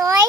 น้อย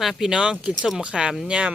มาพี่น้องกินส้มมะขามยาม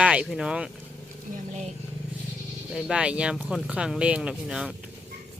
บ่ายๆพี่น้องยำเล็กบ่ายๆยามค่อนข้างเร่งแล้วพี่น้อง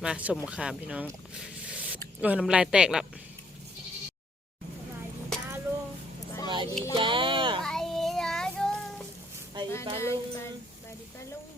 มาส้มมะขามพี่น้องโอ้ยน้ำลายแตกแล้วสบายดีตาลุงสบายดีจ้าสบายดีนะลุงไปดีป้าลุงสบายดีป้าลุง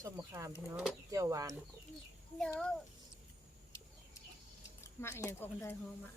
ส้มมะขามพี่น้องเจียวหวาน น้องมาอย่างก็คนได้หอมมา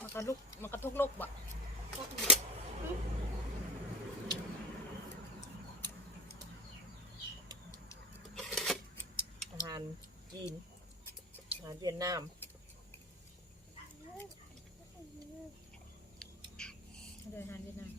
มันกระลุกมันกระทุกลุกบ่อาหารจีนอาหารเวียดนามเดินทางเวียดนาม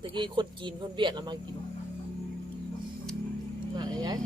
ตะกี้คนจีนคนเวียดเรามากินมาอะไรยาย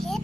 คิด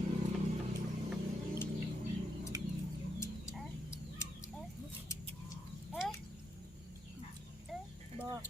บอก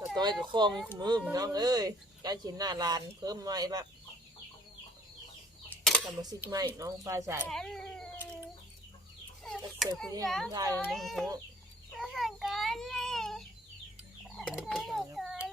สต อยกับข้องขมือพี่น้องเอ้ยใกล้ชินหน้าลานเพิ่มไว้ละสมาชิกใหม่น้องปลาใสเสือคุณยังได้เลยนะฮะอาหารกันเลยอาหารกัน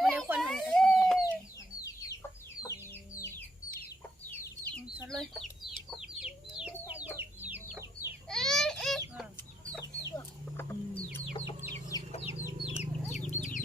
ไม่ได้คนทำไอ้คนชัดเลย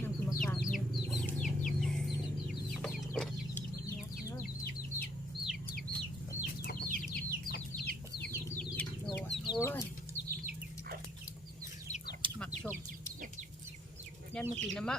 น้ำคือมะขามเนี่ยโอ้ ยโอ้ยหมักชมยันมากินน้ำมะ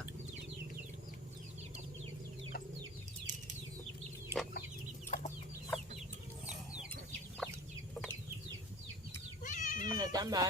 อืมจำได้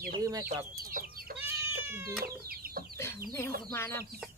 อย่าลืมแม่กับแมวก็มานำ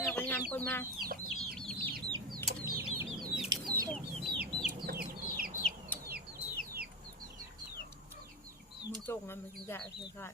แมวก็นำคนมามือจงนมันจะใช่ค่ะ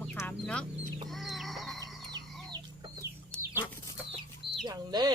มะขามเนาะ อย่า งเด้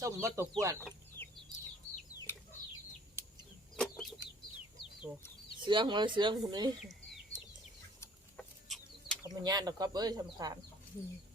ส้มว่าตกปวนเสืองมาเสืองคนนี้เขามาญาติแล้วก็เอ้ยสำคัญกิน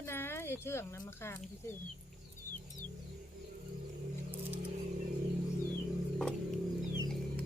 แล้วนะอย่าเชื่องนะมะขามที่ซื่อ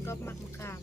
ก็มักมะขาม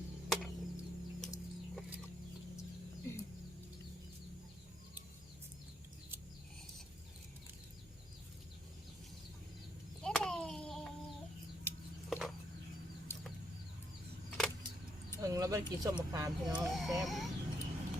เอิงแล้วไปกินส้มมะขามพี่น้องแซ่บ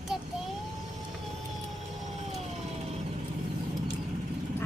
ข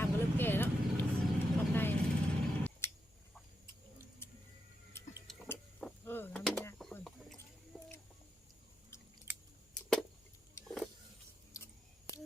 ามก็เริ่ม แก่แล้วทำในเออทำยากคน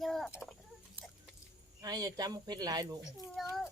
น้องไอ้อย่าจำเพชรหลายลูกน้อง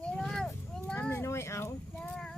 นี่น้องนี่น้องทำน้อยๆเอาน้อง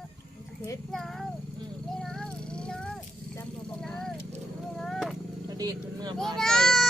เพชรน้องอืมนี่น้องนี่น้องจำพอบอกน้องนี่น้องกระดีดจนเมื่อนี่มาน้ใส่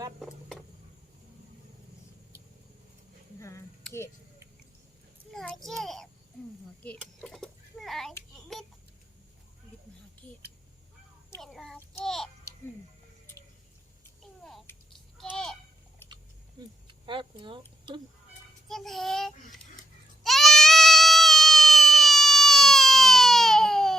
แบบหาเกะหน่อเก็บอืมหาเกะหน่บิดบิดหาเกะบิดหน่อเก็บอืมบิดหน่อเก็บอืมครับเนาะเจ็บเท้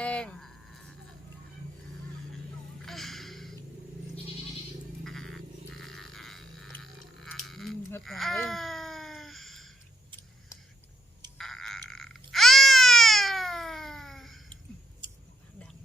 แรงอืมเฮ็ดหยัง อ่า เอ้ย อ่า ดัง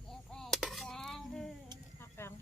เดี๋ยวไปกัน พักดัง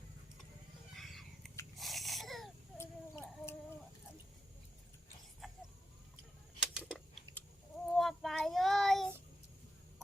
วัวไปเลย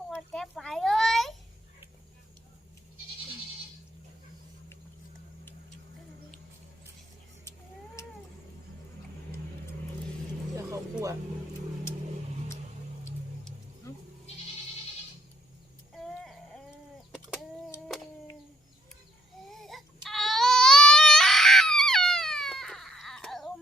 กดแกไปเลย เดี๋ยวเขาปวด เออเออเอออ้าว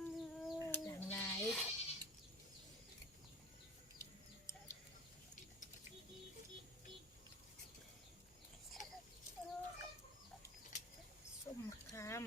ดังไรส้ มมะขาม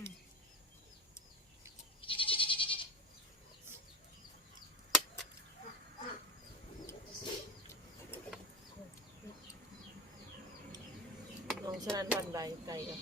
น้องชนันบันไดไกลกัน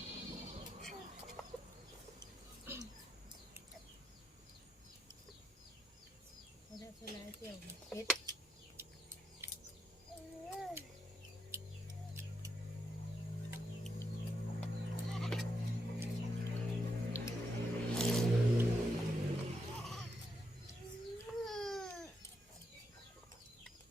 ไม่ได้ใช้ลายเจียวเผ็ด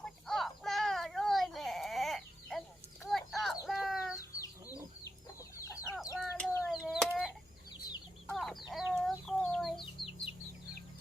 กดออกมาเลยแม่กดออกมากดออกมาเลยแม่ออกเออโกย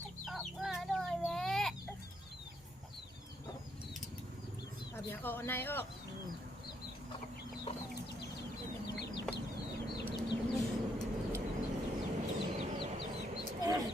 กดออกมาเลยแม่ เอาเบียร์ออกเอา ในออกอืม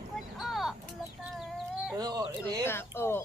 กดออกมากันเออออกเลยเด้กากออก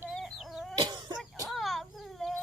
แม่เอ้ยกดออกแม่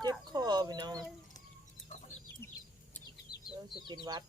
เจ็บคอพี่น้องเริ่มจะเป็นหวัด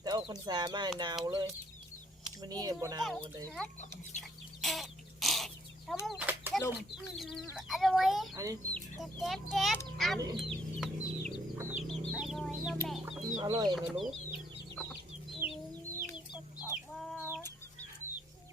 แต่ออกพรรษามาหนาวเลยวันนี้บ่หนาวกันเลยทำ ลมอร่อยอันนี้เจ็บเจ็บอัอะนนี้อร่อยนะแม่อืมอร่อยนะลูกอืมกดออกมา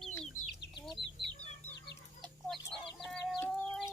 อืมเจ็บกดออกมาเลย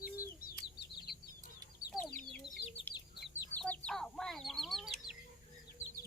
อืมตุ่มกดออกมาแล้ว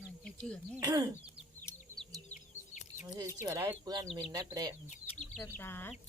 มันจะเจือแน่เขาจะเชื่อได้เปื้อนเหมินได้แปรแซ่บตาโอ้ยเอ๊ะอืมตั้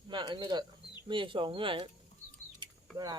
มาอันนี้ก็มีสองไงเวลา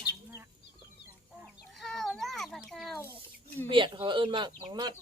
สามมากข้าวได้ปะข้าวเปียดเขาเอิ้นมากมังนัด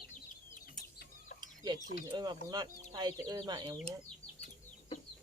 เปียดจีนเอิ้นมากมังนัดไทยจะเอิ้นมากอย่างเงี้ย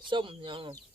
ส้มยังค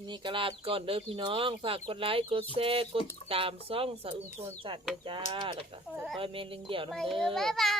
ิปนี้ก็ลาบก่อนเด้อพี่น้อง ฝากกดไลค์ กดแชร์ กดติดตามซ่องสะอึงโพนสัตว์เด้อจ้า แล้วก็สะก้อยเมนลิงเดี่ยวน้องเด้อ บ๊ายบา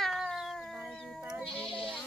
ย